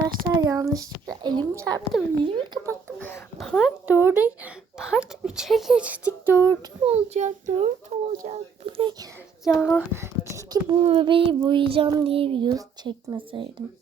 arkadaşlar yanlışlıkla elim çarptı videoyu kapattım. Part 4'e part 3'e geçtik. 4 olacak 4 olacak. Bir de ya keşke bu bebeği boyayacağım diye video çekmeseydim.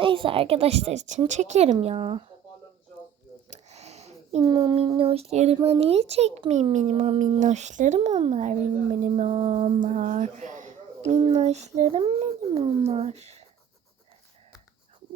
Neyse arkadaşlar için çekerim ya. Benim o minnoşlarıma niye çekmeyeyim benim o minnoşlarım onlar benim benim onlar. Minnoşlarım benim onlar.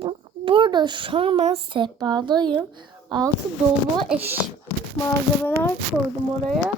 Bu, şu an ben sehpadayım. Altı dolu eş malzemeler koydum oraya.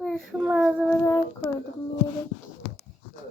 Ve şu malzemeler koydum yere.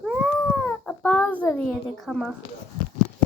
Ve bazıları yedik ama.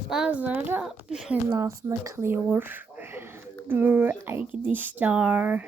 Bazıları da büfenin altında kalıyor. Dur arkadaşlar.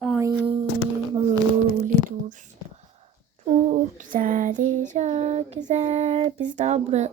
Ay böyle dur. Çok güzel, çok güzel. Biz daha bura,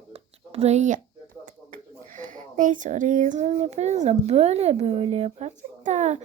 burayı yap. Deplasmandaki maçta bağımlı. Neyse orayı yazın yaparız da böyle böyle yaparsak daha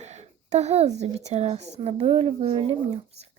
daha hızlı biter aslında. Böyle böyle mi yapsak?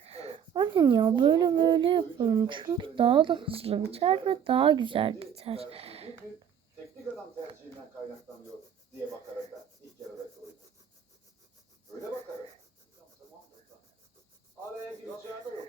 Aynen ya böyle böyle yapalım. Çünkü daha da hızlı biter ve daha güzel biter. Teknik adam tercihinden kaynaklanıyor De yok.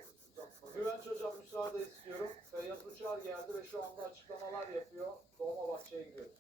Güvenç hocam müsaade istiyorum. Feyyaz Uçar geldi ve şu anda açıklamalar yapıyor. Dolmabahçe'ye gidiyoruz.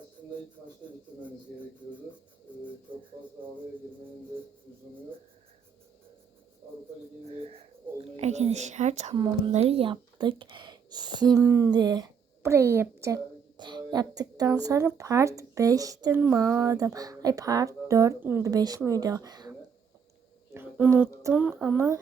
Aslında ilk maçta bitirmemiz gerekiyordu. Ee, çok fazla havaya girmenin de lüzumu yok. Avrupa Ligi'nde olmayı Arkadaşlar tamamları yaptık. Şimdi burayı yapacak. Yaptıktan sonra part 5'ti madem. Ay part 4 müydü 5 müydü? Unuttum ama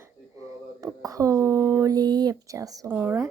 bu kolyeyi yapacağız sonra.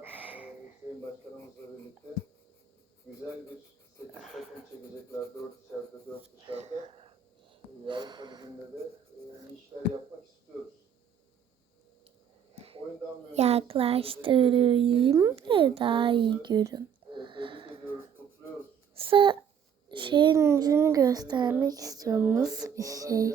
Güzel bir 8 takım çekecekler. 4 içeride, 4 dışarıda. Avrupa Ligi'nde de e, işler yapmak istiyoruz. Yaklaştırayım ve daha iyi görün. Sa şeyin ucunu göstermek istiyorum. Nasıl bir şey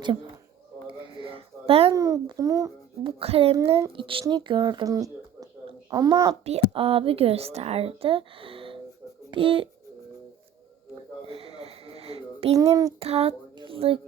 acaba? Ben bunu bu kalemlerin içini gördüm. Ama bir abi gösterdi. Bir benim tatlı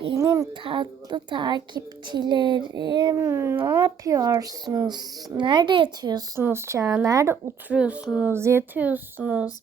benim tatlı takipçilerim ne yapıyorsunuz? Nerede yatıyorsunuz şu an? Nerede oturuyorsunuz? Yatıyorsunuz?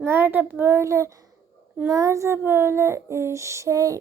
Nerede böyle nerede böyle e, şey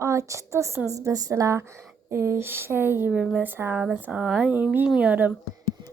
ağaçtasınız mesela e, şey gibi mesela mesela bilmiyorum.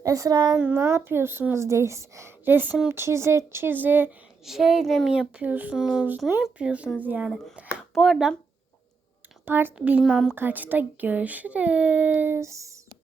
Mesela ne yapıyorsunuz res, resim çize çize şeyle mi yapıyorsunuz? Ne yapıyorsunuz yani? Bu arada part bilmem kaçta görüşürüz.